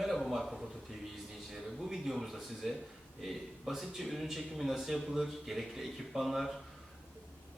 Merhaba Marco Foto TV izleyicileri. Bu videomuzda size e, basitçe ürün çekimi nasıl yapılır, gerekli ekipmanlar,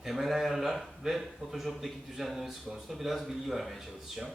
temel ayarlar ve Photoshop'taki düzenlemesi konusunda biraz bilgi vermeye çalışacağım.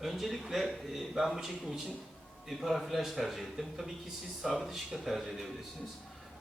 Öncelikle e, ben bu çekim için e, para flash tercih ettim. Tabii ki siz sabit ışıkla tercih edebilirsiniz.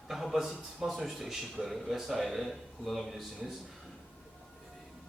Daha basit masaüstü ışıkları vesaire kullanabilirsiniz.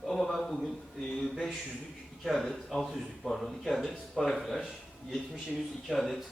E, Ama ben bugün e, 500'lük 2 adet, 600'lük pardon 2 adet para flash, 70'e 100 2 adet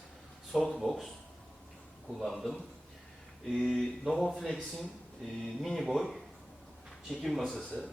softbox kullandım. E, Novaflex'in e, mini boy çekim masası.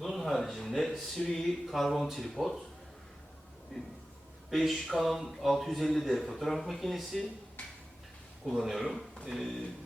Bunun haricinde Siri karbon tripod, 5 Canon 650D fotoğraf makinesi kullanıyorum. Ee,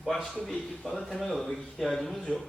başka bir ekipmana temel olarak ihtiyacımız yok.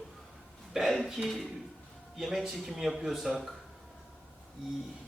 Belki yemek çekimi yapıyorsak,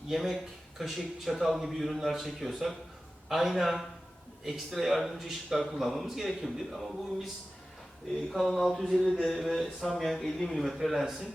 yemek, kaşık, çatal gibi ürünler çekiyorsak ayna, ekstra yardımcı ışıklar kullanmamız gerekebilir. Ama bugün biz e, Canon 650D ve Samyang 50 mm lensin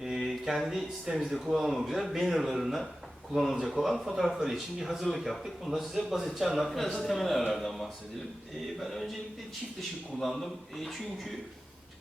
e, kendi sitemizde kullanılmak üzere bannerlarına kullanılacak olan fotoğrafları için bir hazırlık yaptık. Bunu da size basitçe anlatmak Biraz da temel ayarlardan bahsedelim. E, ben öncelikle çift ışık kullandım. E, çünkü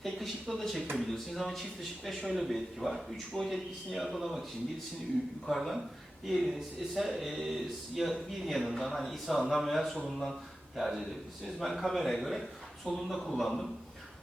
tek ışıkla da çekebilirsiniz ama çift ışıkta şöyle bir etki var. Üç boyut etkisini yakalamak için birisini yu- yukarıdan, diğerini ise e, bir yanından hani sağından veya solundan tercih edebilirsiniz. Ben kameraya göre solunda kullandım.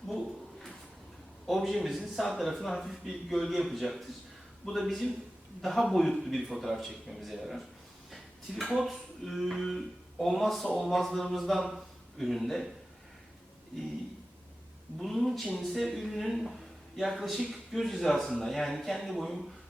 Bu objemizin sağ tarafına hafif bir gölge yapacaktır. Bu da bizim daha boyutlu bir fotoğraf çekmemize yarar. Tripod e, olmazsa olmazlarımızdan üründe. E, bunun için ise ürünün yaklaşık göz hizasında yani kendi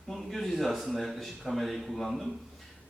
boyumun göz hizasında yaklaşık kamerayı kullandım.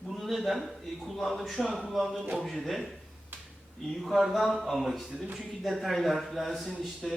Bunu neden? E, kullandığım, şu an kullandığım objede e, yukarıdan almak istedim. Çünkü detaylar, lensin işte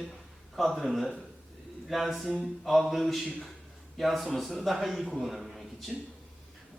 kadranı, e, lensin aldığı ışık yansımasını daha iyi kullanabilmek için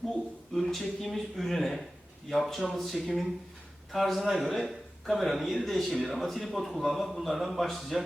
bu çektiğimiz ürüne yapacağımız çekimin tarzına göre kameranın yeri değişebilir ama tripod kullanmak bunlardan başlayacak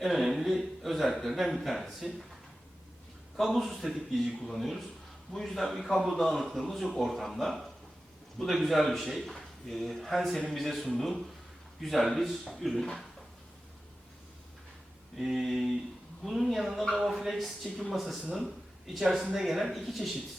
en önemli özelliklerinden bir tanesi. Kablosuz tetikleyici kullanıyoruz. Bu yüzden bir kablo dağınıklığımız yok ortamda. Bu da güzel bir şey. Ee, Hensel'in bize sunduğu güzel bir ürün. Ee, bunun yanında Novaflex çekim masasının içerisinde gelen iki çeşit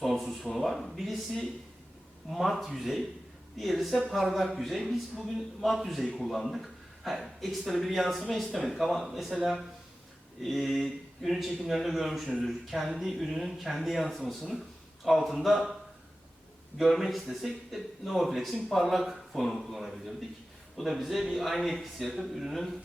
sonsuz fonu var. Birisi mat yüzey, diğeri ise parlak yüzey. Biz bugün mat yüzey kullandık. Ha, ekstra bir yansıma istemedik ama mesela e, ürün çekimlerinde görmüşsünüzdür. Kendi ürünün kendi yansımasını altında görmek istesek de Novaflex'in parlak fonunu kullanabilirdik. Bu da bize bir aynı etkisi yapıp ürünün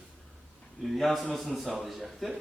e, yansımasını sağlayacaktı.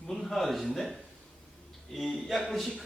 Bunun haricinde e, yaklaşık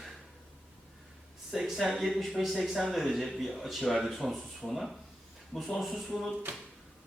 80 75-80 derece bir açı verdik sonsuz fona. Bu sonsuz fonun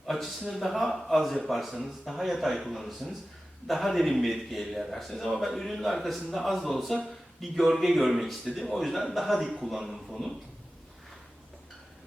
açısını daha az yaparsanız, daha yatay kullanırsınız, daha derin bir etki elde edersiniz. Ama ben ürünün arkasında az da olsa bir gölge görmek istedim. O yüzden daha dik kullandım fonu.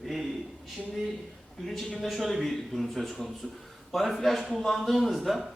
Ee, şimdi ürün çekiminde şöyle bir durum söz konusu. Para flash kullandığınızda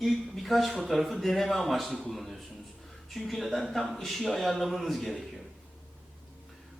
ilk birkaç fotoğrafı deneme amaçlı kullanıyorsunuz. Çünkü neden? Tam ışığı ayarlamanız gerekiyor.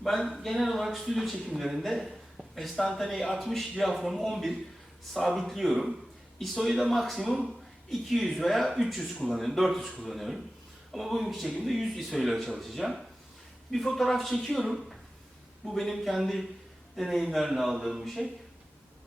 Ben genel olarak stüdyo çekimlerinde estantaneyi 60, diyaframı 11 sabitliyorum. ISO'yu da maksimum 200 veya 300 kullanıyorum, 400 kullanıyorum. Ama bugünkü çekimde 100 ISO ile çalışacağım. Bir fotoğraf çekiyorum. Bu benim kendi deneyimlerimle aldığım bir şey.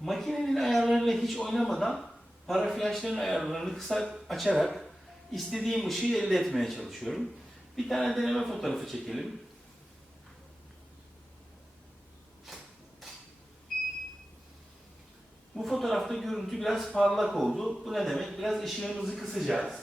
Makinenin ayarlarıyla hiç oynamadan para flashların ayarlarını kısa açarak istediğim ışığı elde etmeye çalışıyorum. Bir tane deneme fotoğrafı çekelim. Bu fotoğrafta görüntü biraz parlak oldu. Bu ne demek? Biraz ışığımızı kısacağız.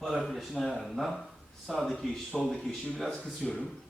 Para flaşın ayarından sağdaki ışığı, soldaki ışığı biraz kısıyorum.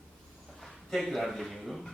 Tekrar deniyorum.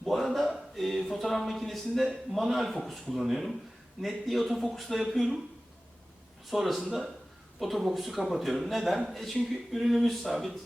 Bu arada e, fotoğraf makinesinde manuel fokus kullanıyorum. Netliği otofokusla yapıyorum. Sonrasında otofokusu kapatıyorum. Neden? E çünkü ürünümüz sabit.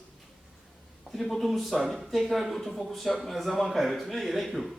Tripodumuz sabit. Tekrar bir otofokus yapmaya, zaman kaybetmeye gerek yok.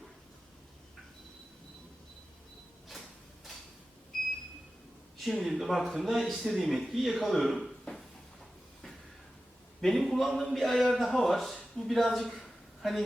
Şimdi baktığımda istediğim etkiyi yakalıyorum. Benim kullandığım bir ayar daha var. Bu birazcık hani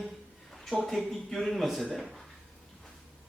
çok teknik görünmese de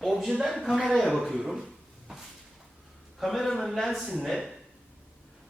objeden kameraya bakıyorum. Kameranın lensinle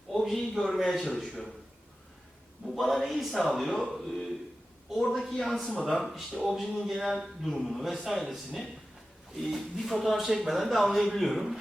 objeyi görmeye çalışıyorum. Bu bana neyi sağlıyor? Ee, oradaki yansımadan işte objenin genel durumunu vesairesini e, bir fotoğraf çekmeden de anlayabiliyorum.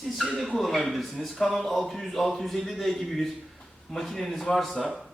Siz şeyde kullanabilirsiniz. Canon 600 650D gibi bir makineniz varsa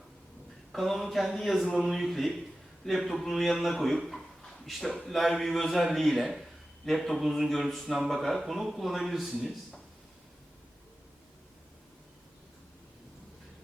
Canon'un kendi yazılımını yükleyip laptopunun yanına koyup işte Live View özelliğiyle laptopunuzun görüntüsünden bakarak bunu kullanabilirsiniz.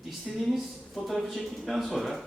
İstediğiniz fotoğrafı çektikten sonra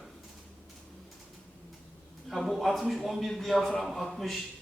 ha bu 60 11 diyafram 60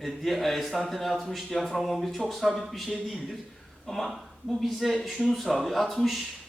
e, e, di- e, stantene 60 diyafram 11 çok sabit bir şey değildir. Ama bu bize şunu sağlıyor. 60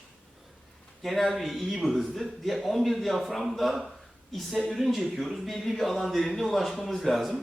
genel bir iyi bir hızdır. Diye 11 diyaframda ise ürün çekiyoruz. Belli bir alan derinliğine ulaşmamız lazım.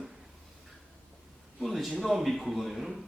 Bunun için de 11 kullanıyorum.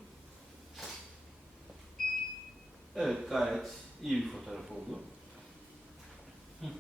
Evet gayet iyi bir fotoğraf oldu.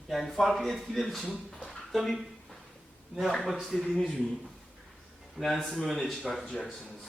Yani farklı etkiler için tabii ne yapmak istediğiniz mühim. Lensimi öne çıkartacaksınız.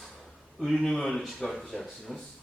Ürünümü öne çıkartacaksınız.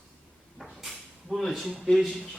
Bunun için değişik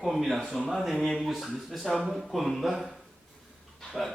kombinasyonlar deneyebilirsiniz. Mesela bu konumda ben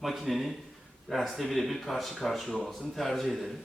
makinenin lensle birebir karşı karşıya olmasını tercih ederim.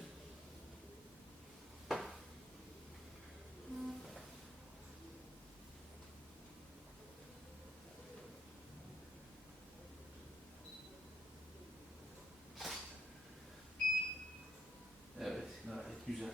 Evet, gayet güzel.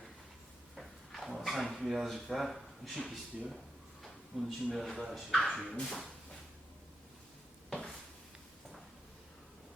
Ama sanki birazcık daha ışık istiyor. Bunun için biraz daha şey açıyorum.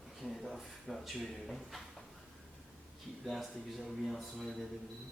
Makineye de hafif bir açı veriyorum. Ki lenste güzel bir yansıma elde edebilirim.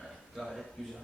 Evet, gayet güzel.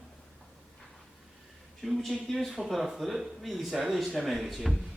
Şimdi bu çektiğimiz fotoğrafları bilgisayarda işlemeye geçelim.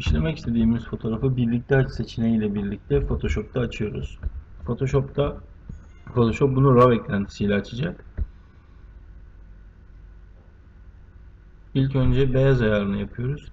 İşlemek istediğimiz fotoğrafı birlikte aç seçeneğiyle birlikte Photoshop'ta açıyoruz. Photoshop'ta Photoshop bunu RAW eklentisiyle açacak. İlk önce beyaz ayarını yapıyoruz.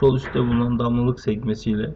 Sol üstte bulunan damlalık sekmesiyle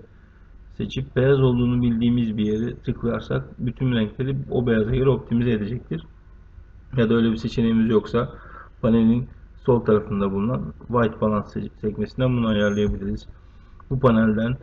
seçip beyaz olduğunu bildiğimiz bir yeri tıklarsak bütün renkleri o beyaza göre optimize edecektir. Ya da öyle bir seçeneğimiz yoksa panelin sol tarafında bulunan White Balance sekmesinden bunu ayarlayabiliriz. Bu panelden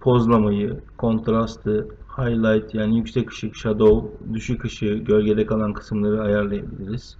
pozlamayı, kontrastı, highlight yani yüksek ışık, shadow, düşük ışığı, gölgede kalan kısımları ayarlayabiliriz.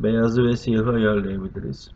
Beyazı ve siyahı ayarlayabiliriz.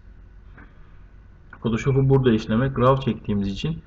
Photoshop'u burada işlemek RAW çektiğimiz için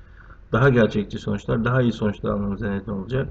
daha gerçekçi sonuçlar, daha iyi sonuçlar almamıza neden olacak.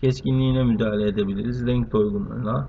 Keskinliğine müdahale edebiliriz. Renk doygunluğuna.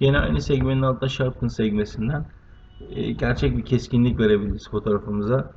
Yine aynı segmentin altında Sharpen segmesinden e, gerçek bir keskinlik verebiliriz fotoğrafımıza.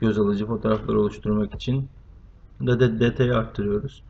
Göz alıcı fotoğraflar oluşturmak için. Da de detayı arttırıyoruz.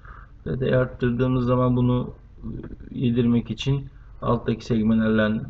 Detayı arttırdığımız zaman bunu e, yedirmek için alttaki segmentlerle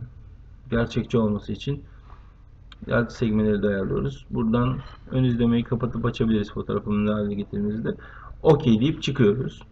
gerçekçi olması için alt segmentleri de ayarlıyoruz. Buradan ön izlemeyi kapatıp açabiliriz fotoğrafımızı haline getirdiğimizde. OK deyip çıkıyoruz.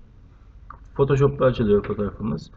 Photoshop'ta açılıyor fotoğrafımız.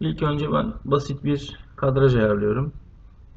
İlk önce ben basit bir kadraj ayarlıyorum.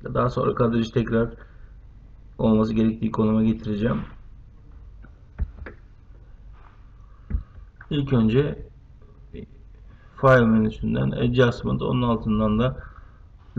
Daha sonra kadrajı tekrar olması gerektiği konuma getireceğim. İlk önce File menüsünden Adjustment, onun altından da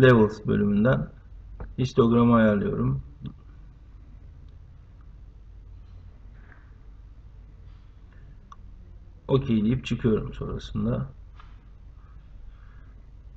Levels bölümünden histogramı ayarlıyorum. OK deyip çıkıyorum sonrasında.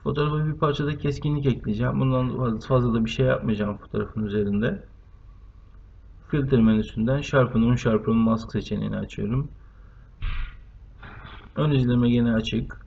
Fotoğrafa bir parçada keskinlik ekleyeceğim. Bundan fazla da bir şey yapmayacağım fotoğrafın üzerinde. Filtre menüsünden Sharpen Unsharpen Mask seçeneğini açıyorum. Ön izleme gene açık.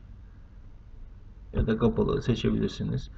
Ya da kapalı seçebilirsiniz.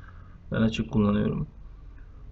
Ben açık kullanıyorum.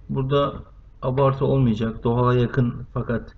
Burada abartı olmayacak. Doğala yakın fakat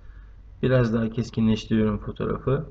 biraz daha keskinleştiriyorum fotoğrafı.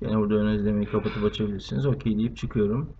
Gene burada ön izlemeyi kapatıp açabilirsiniz. OK deyip çıkıyorum.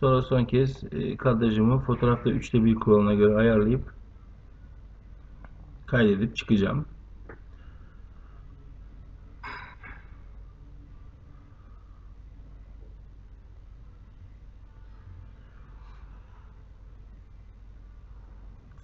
Sonra son kez e, kadrajımı fotoğrafta 3'te 1 kuralına göre ayarlayıp kaydedip çıkacağım.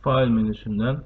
File menüsünden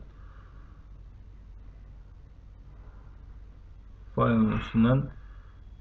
File menüsünden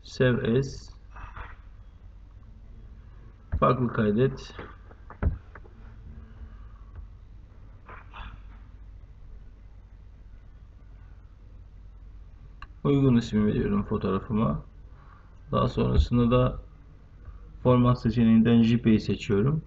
Save as Farklı kaydet Uygun isim veriyorum fotoğrafıma. Daha sonrasında da format seçeneğinden JPEG seçiyorum.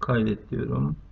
Kaydet diyorum.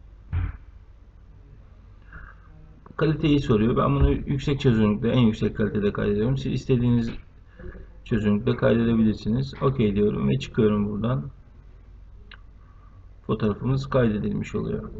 Kaliteyi soruyor. Ben bunu yüksek çözünürlükte, en yüksek kalitede kaydediyorum. Siz istediğiniz çözünürlükte kaydedebilirsiniz. OK diyorum ve çıkıyorum buradan. Fotoğrafımız kaydedilmiş oluyor.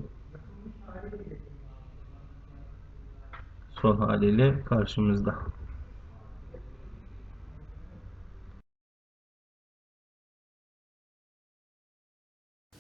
Son haliyle karşımızda.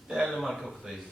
Değerli marka foto izleyicileri, bu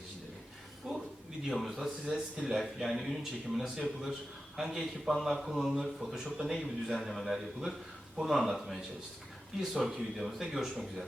videomuzda size still life yani ürün çekimi nasıl yapılır, hangi ekipmanlar kullanılır, Photoshop'ta ne gibi düzenlemeler yapılır bunu anlatmaya çalıştık. Bir sonraki videomuzda görüşmek üzere.